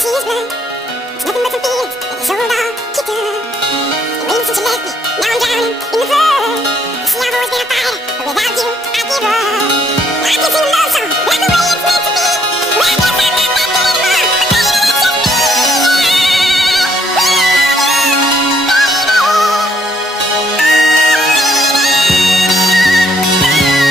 confused now.